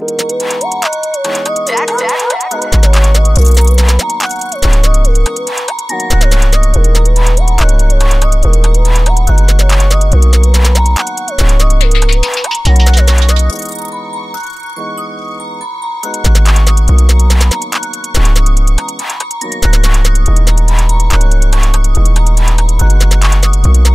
Woo!